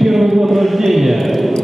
2001 год рождения.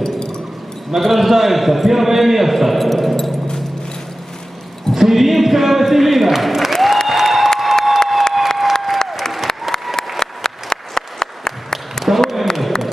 Награждается первое место. Цивинская Василина. Второе место.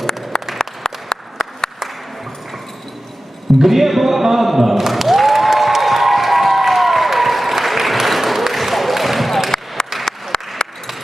Греба Анна.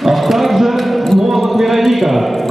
А также Молот Вероника.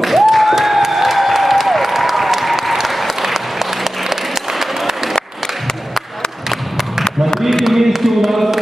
На третьем месте у нас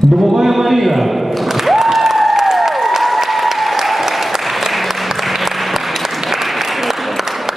Дубовая Марина.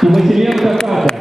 И Василенко Катя.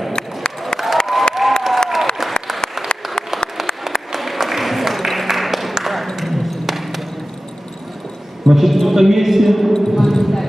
На четвертом месте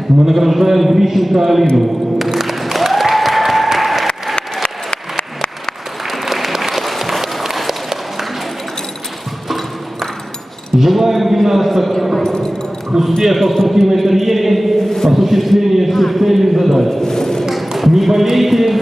мы награждаем Грищенко Алину. Желаем гимнасток успехов в спортивной карьере, осуществления всех целей и задач. Не болейте,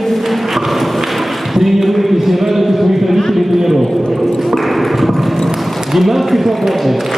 тренируйтесь и радуйте своих родителей тренировок. Гимнастки свободны.